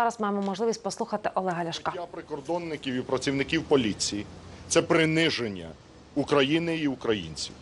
Зараз маємо можливість послухати Олега Ляшка. Я прикордонників і працівників поліції це приниження України і українців.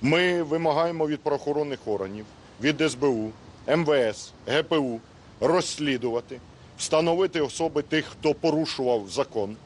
Ми вимагаємо від правоохоронних органів, від СБУ, МВС, ГПУ розслідувати, встановити особи тих, хто порушував закон,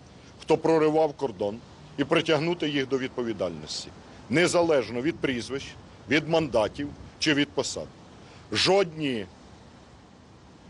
хто проривав кордон, і притягнути їх до відповідальності, незалежно від прізвищ, від мандатів чи від посад. Жодні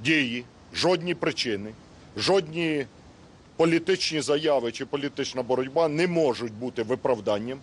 дії, жодні причини, жодні політичні заяви чи політична боротьба не можуть бути виправданням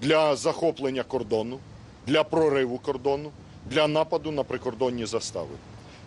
для захоплення кордону, для прориву кордону, для нападу на прикордонні застави.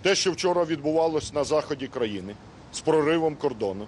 Те, що вчора відбувалось на заході країни з проривом кордону,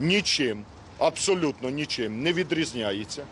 нічим, абсолютно нічим не відрізняється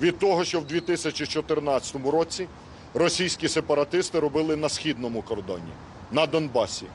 від того, що в 2014 році російські сепаратисти робили на східному кордоні, на Донбасі.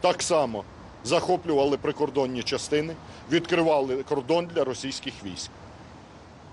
Так само захоплювали прикордонні частини, відкривали кордон для російських військ.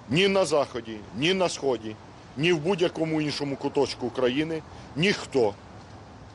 Ні на Заході, ні на Сході, ні в будь-якому іншому куточку України ніхто,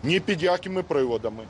ні під якими приводами,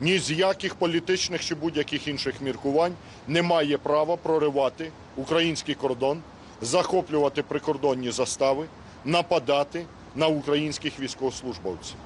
ні з яких політичних чи будь-яких інших міркувань не має права проривати український кордон, захоплювати прикордонні застави, нападати на українських військовослужбовців.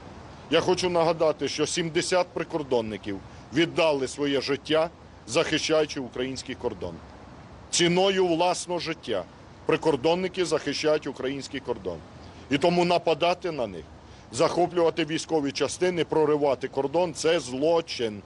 Я хочу нагадати, що 70 прикордонників віддали своє життя, захищаючи український кордон. Ціною власного життя прикордонники захищають український кордон. І тому нападати на них, захоплювати військові частини, проривати кордон це злочин.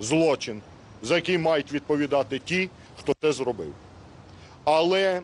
Злочин, за який мають відповідати ті, хто це зробив. Але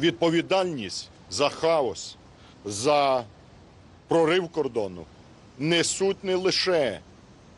відповідальність за хаос, за прорив кордону несуть не лише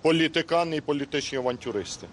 політикани і політичні авантюристи.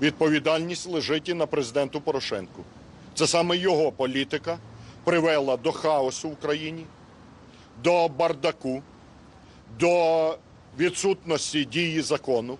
Відповідальність лежить і на президенту Порошенку. Це саме його політика привела до хаосу в країні, до бардаку, до відсутності дії закону.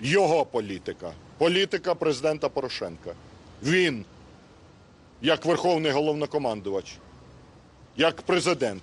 Його політика, політика президента Порошенка. Він, як верховний головнокомандувач, як президент,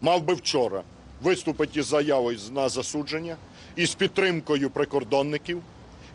мав би вчора виступити із заявою на засудження, із підтримкою прикордонників,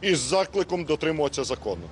і з закликом дотримуватися закону.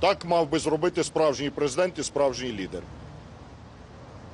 Так мав би зробити справжній президент і справжній лідер.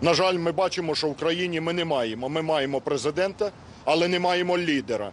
На жаль, ми бачимо, що в країні ми не маємо. Ми маємо президента, але не маємо лідера,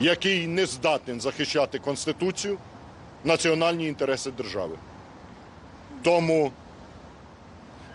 який не здатен захищати Конституцію, національні інтереси держави. Тому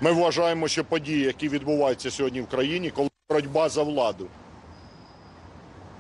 ми вважаємо, що події, які відбуваються сьогодні в країні, коли боротьба за владу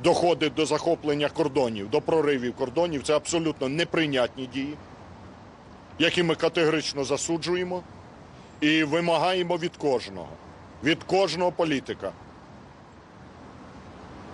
доходить до захоплення кордонів, до проривів кордонів, це абсолютно неприйнятні дії, які ми категорично засуджуємо і вимагаємо від кожного, від кожного політика.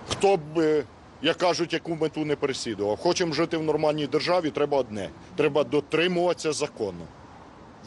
Хто б, е, як кажуть, яку мету не переслідував. Хочемо жити в нормальній державі, треба одне. Треба дотримуватися закону.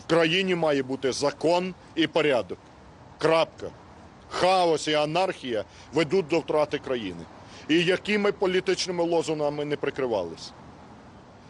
Країні має бути закон і порядок. Крапка. Хаос і анархія ведуть до втрати країни. І якими політичними лозунгами не прикривались.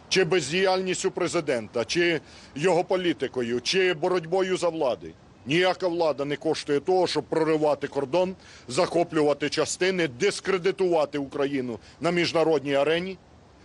Чи бездіяльністю президента, чи його політикою, чи боротьбою за влади. Ніяка влада не коштує того, щоб проривати кордон, захоплювати частини, дискредитувати Україну на міжнародній арені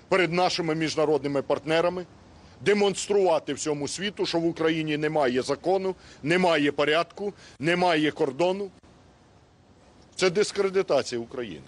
перед нашими міжнародними партнерами, демонструвати всьому світу, що в Україні немає закону, немає порядку, немає кордону. Це дискредитація України.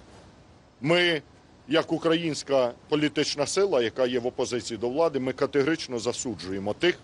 Ми, як українська політична сила, яка є в опозиції до влади, ми категорично засуджуємо тих,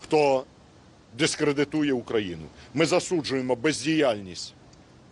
хто дискредитує Україну. Ми засуджуємо бездіяльність,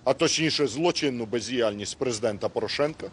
а точніше злочинну бездіяльність президента Порошенка.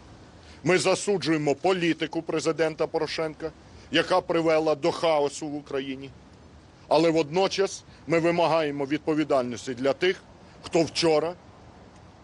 Ми засуджуємо політику президента Порошенка, яка привела до хаосу в Україні. Але водночас ми вимагаємо відповідальності для тих, хто вчора,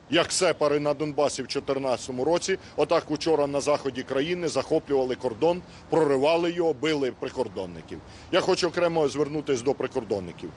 як сепари на Донбасі в 2014 році, отак вчора на заході країни захоплювали кордон, проривали його, били прикордонників. Я хочу окремо звернутися до прикордонників.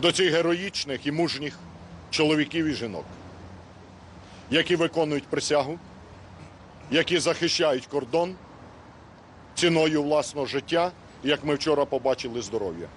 До цих героїчних і мужніх чоловіків і жінок, які виконують присягу, які захищають кордон ціною власного життя, як ми вчора побачили здоров'я.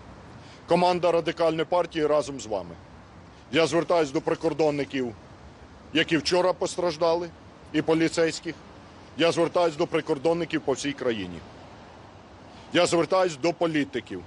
Команда радикальної партії разом з вами. Я звертаюся до прикордонників які вчора постраждали, і поліцейських. Я звертаюсь до прикордонників по всій країні. Я звертаюсь до політиків.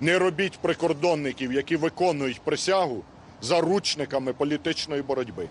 Не робіть прикордонників, які виконують присягу, заручниками політичної боротьби.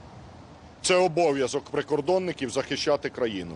Це обов'язок прикордонників захищати країну.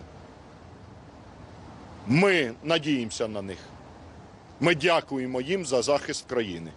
Ми надіємося на них. Ми дякуємо їм за захист країни.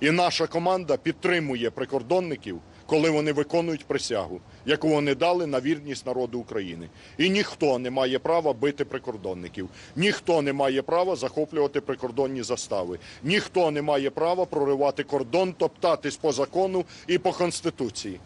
І наша команда підтримує прикордонників, коли вони виконують присягу, яку вони дали на вірність народу України. І ніхто не має права бити прикордонників, ніхто не має права захоплювати прикордонні застави, ніхто не має права проривати кордон, топтатись по закону і по конституції.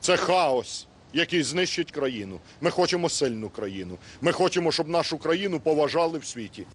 Це хаос, який знищить країну. Ми хочемо сильну країну. Ми хочемо, щоб нашу країну поважали в світі.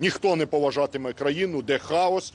Ніхто не поважатиме країну, де хаос,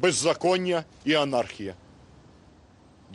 беззаконня і анархія.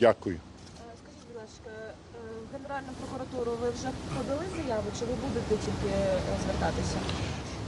Дякую. Е, Скажіть, будь ласка, е, Генеральну прокуратуру ви вже подали заяву, чи ви будете тільки е, звертатися?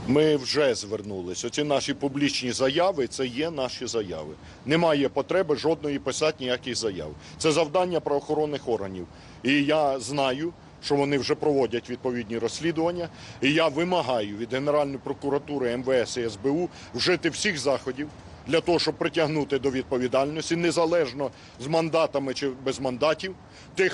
Ми вже звернулися. Оці наші публічні заяви це є наші заяви. Немає потреби жодної писати ніяких заяв. Це завдання правоохоронних органів. І я знаю, що вони вже проводять відповідні розслідування. І я вимагаю від Генеральної прокуратури МВС і СБУ вжити всіх заходів для того, щоб притягнути до відповідальності, незалежно з мандатами чи без мандатів, тих,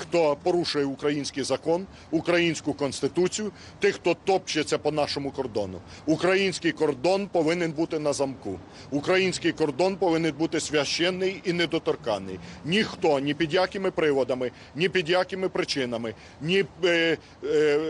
хто порушує український закон, українську конституцію, тих, хто топчеться по нашому кордону. Український кордон повинен бути на замку. Український кордон повинен бути священний і недоторканий. Ніхто ні під якими приводами, ні під якими причинами, ні, е, е,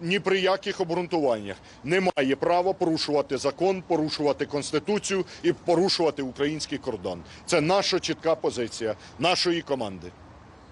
ні при яких обґрунтуваннях не має права порушувати закон, порушувати конституцію і порушувати український кордон. Це наша чітка позиція нашої команди.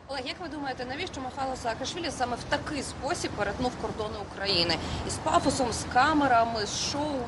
Олег, як ви думаєте, навіщо Михайло Саакашвілі саме в такий спосіб перетнув кордони України із пафосом, з камерами, з шоу?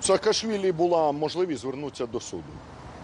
Саакашвілі була можливість звернутися до суду.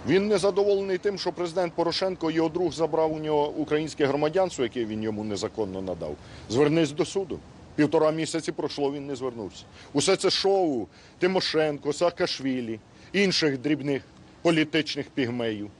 Він не задоволений тим, що президент Порошенко його друг забрав у нього українське громадянство, яке він йому незаконно надав. Звернись до суду. Півтора місяці пройшло, він не звернувся. Усе це шоу Тимошенко, Саакашвілі, інших дрібних політичних пігмеїв.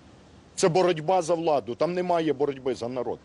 Це боротьба за владу. Там немає боротьби за народ.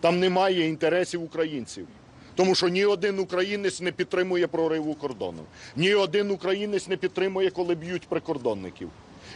Там немає інтересів українців. Тому що ні один українець не підтримує прориву кордону. Ні один українець не підтримує, коли б'ють прикордонників.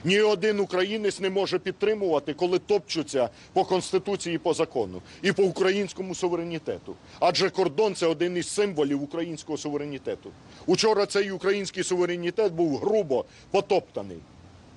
Ні один українець не може підтримувати, коли топчуться по конституції, і по закону і по українському суверенітету. Адже кордон це один із символів українського суверенітету. Учора цей український суверенітет був грубо потоптаний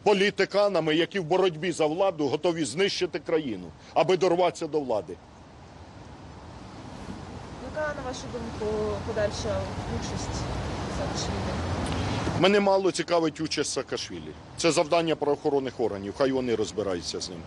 політиканами, які в боротьбі за владу готові знищити країну, аби дорватися до влади. Яка, на вашу думку, подальша участь Саакашвілі? Мене мало цікавить участь Саакашвілі. Це завдання правоохоронних органів, хай вони розбираються з ним.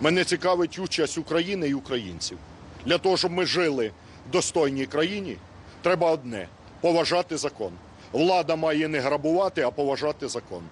Мене цікавить участь України і українців. Для того, щоб ми жили в достойній країні, треба одне поважати закон. Влада має не грабувати, а поважати закон.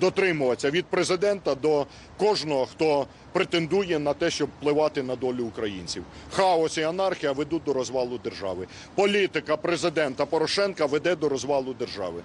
Дотримуватися від президента до кожного, хто претендує на те, щоб впливати на долю українців. Хаос і анархія ведуть до розвалу держави. Політика президента Порошенка веде до розвалу держави.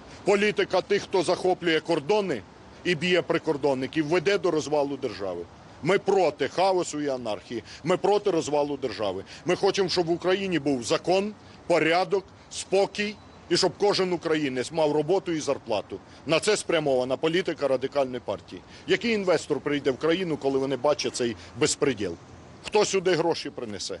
Політика тих, хто захоплює кордони і б'є прикордонників, веде до розвалу держави. Ми проти хаосу і анархії. Ми проти розвалу держави. Ми хочемо, щоб в Україні був закон, порядок, спокій і щоб кожен українець мав роботу і зарплату. На це спрямована політика радикальної партії. Який інвестор прийде в країну, коли вони бачать цей безпреділ? Хто сюди гроші принесе?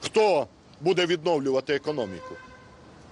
Хто буде відновлювати економіку?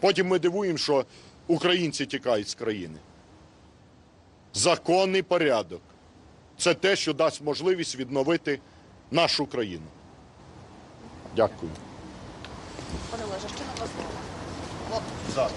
Потім ми дивуємо, що українці тікають з країни. Законний порядок це те, що дасть можливість відновити нашу країну. Дякую. Пане Олеже, що на вас От зараз.